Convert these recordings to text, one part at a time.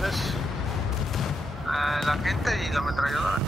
Eh, la gente y la ametralladora.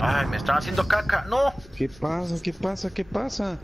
Ay, me están haciendo caca. ¡No! ¿Qué pasa? ¿Qué pasa? ¿Qué pasa?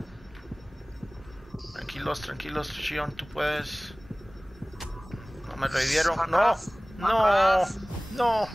Tranquilos, tranquilos, Shion, tú puedes. No me revivieron. ¡No! ¡No! ¡No!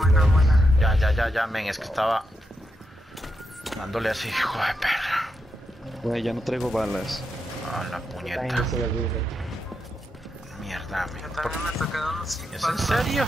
Buena, buena. Ya, ya, ya, ya, men, es que estaba dándole así, hijo de perra. Güey, ya no traigo balas. Ah, la puñeta. Mierda, men. Yo también me quedando sin ¿Es en serio?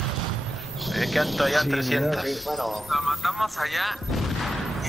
Me quedan todavía Sí, 300. Sí, bueno, La matamos allá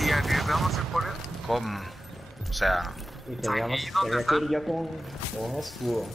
y arriesgamos ir por él. ¿Cómo? O sea, y teníamos, ¿Y dónde tenía que ir está? yo con, con un escudo.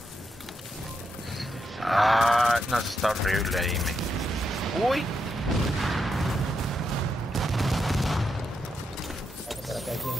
ah, no, eso está horrible ahí, men. Uy, Espérate aquí.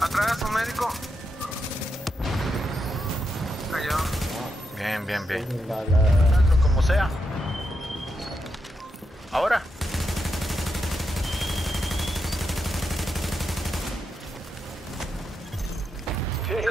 Atrás un médico. Cayó. bien, bien, bien. Bala. Hazlo como sea. Ahora.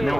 No.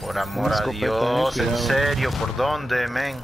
Por amor a Dios, en serio, ¿por dónde, men?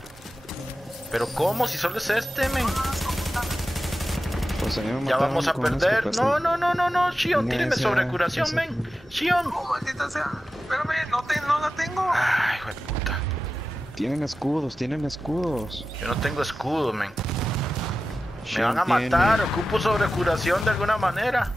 ¿Pero cómo? Si solo es este, men. Pues a mí me Ya vamos a perder. No, no, no, no, no, Shion, tíreme sobre curación, ese- men. Shion. Oh, maldita sea. Espérame, no, te, no la tengo. Ay, hijo de puta. Tienen escudos, tienen escudos. Yo no tengo escudo, men. Me van a tiene. matar, ocupo sobre curación de alguna manera.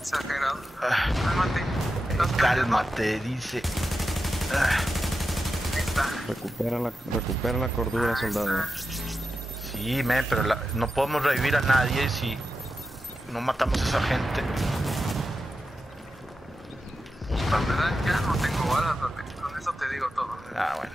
Exagerado. Ah, Cálmate. ¿Estás cálmate, dice. Ah, peleando? Ahí está. Recupera la, recupera la cordura, soldado. Sí, men, pero la- no podemos revivir a nadie si no matamos a esa gente. La verdad, ya no tengo balas. Con eso te digo todo. Ah, bueno.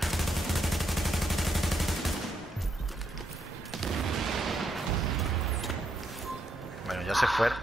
Bueno, ya se fueron.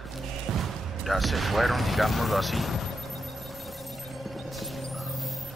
Ya se fueron, digámoslo así.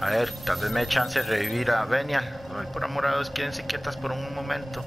A ver, tal vez me dé chance de revivir a Benial. Ay, por amor a Dios, quédense quietas por un momento.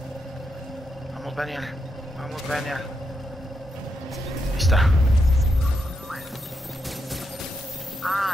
Vamos, Benial. Vamos, Benial. Ahí está.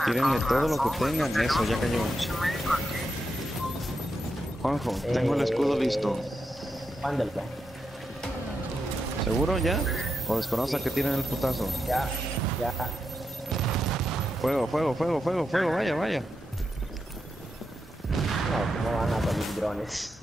Tírenle todo lo que tengan, eso, ya cayó. Juanjo, tengo el escudo listo. Mándalo. ¿Seguro ya? ¿O esperamos a que tiren el putazo? Ya, ya. Fuego, fuego, fuego, fuego, fuego, vaya, vaya. No, ¿cómo van a salir drones?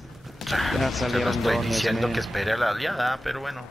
Ya salieron estoy diciendo que espere a la aliada, pero bueno.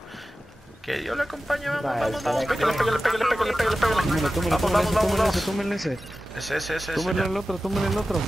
Que Dios le acompañe, vamos, Va, vamos, vamos. Pégale, pégale, pégale, pégale, pégale, pégale. Vamos, vamos, vamos, vamos. ese. Ese, ese, ese, el otro, túmele el otro.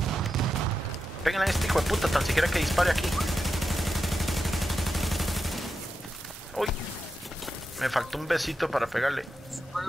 Pégale a este hijo de puta, tan siquiera que dispare aquí. Uy. Me faltó un besito para pegarle.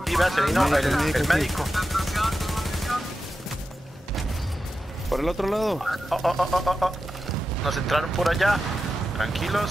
Y vea, se vino Médico, el, el médico. Por el otro lado. Oh, oh, oh. Nos entraron por allá. Tranquilos.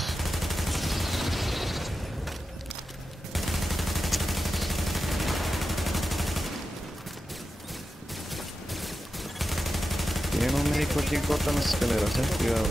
Tienen un médico aquí en corta las escaleras, eh. Cuidado.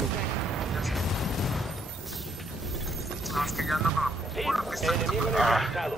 No, es que ya. Ah,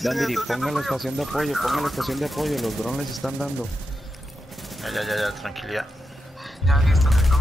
Dandy, ponga la estación de apoyo, ponga la estación de apoyo, los drones les están dando. ya, ya, ya, ya, tranquilidad. Ya listo, se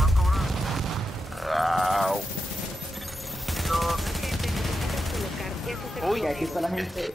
Uy. Aquí está la gente.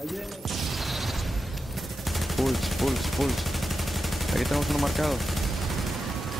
Ayúdenme. Pulse, pulse, pulse. Aquí tenemos uno marcado,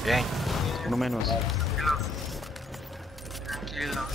Bien. uno menos. Tranquilos. Tranquilos.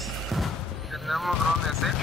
Tenemos drones, eh.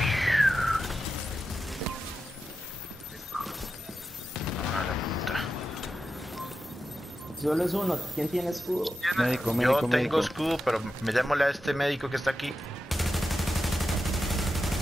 Solo es uno. ¿Quién tiene escudo? ¿Tiene? Médico, médico, Yo tengo médico. escudo, pero me llámole a este médico que está aquí.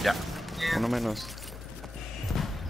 Ya. Uno menos.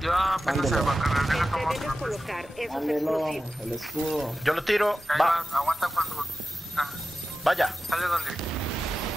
Yo apenas se va a cargar, deja como otro. colocar esos explosivos. el escudo. Yo lo tiro. Ahí Va, va, aguanta cuando. Ah, vaya, sale donde.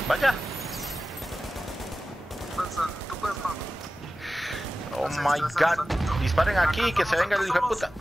vaya. Pues, ah, tú puedes. Oh my god. Disparen aquí, que se venga el hijo de puta.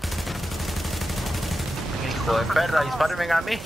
Hijo de perra, dispárenme a mí.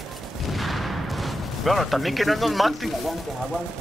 Bueno, también que no nos maten. Aguanten, aguanten.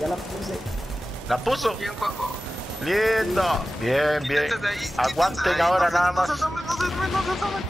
Ya la puse. La puso. Bien, Juanjo. Lindo. Bien, bien. Aguanten ahí, ahora no se- nada No más. se asomen, no se asomen, no se asomen.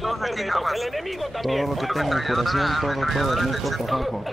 Todos aquí, aguas. Todo lo que tenga curación, todo, todo, no importa, Juanjo.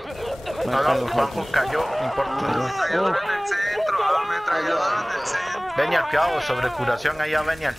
No No, no, Juanjo cayó, no importa. Ametralladora en el centro, ametralladora en el centro. Venial, cuidado, sobre curación allá, Venial.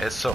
Eso.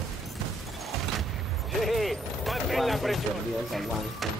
Dios, aguanten.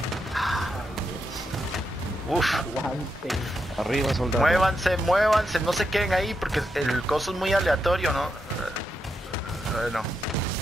Uf. Aguanten. Arriba, soldado. Muévanse, muévanse, no se queden ahí porque el coso es muy aleatorio, ¿no? Eh, Bueno.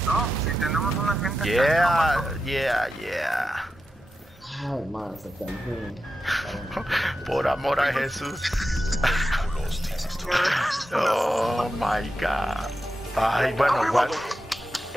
No, si tenemos una gente Yeah, yeah, yeah. Ay, man, se. Por amor a Jesús. Oh my god. Ay, bueno, gua-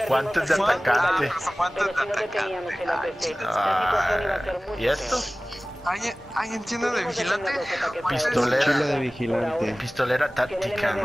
guantes de atacante. Guantes de atacante. Ah, ¿Y esto? ¿Alguien, ¿Alguien tiene de vigilante? Pistolera. De vigilante. Pistolera táctica.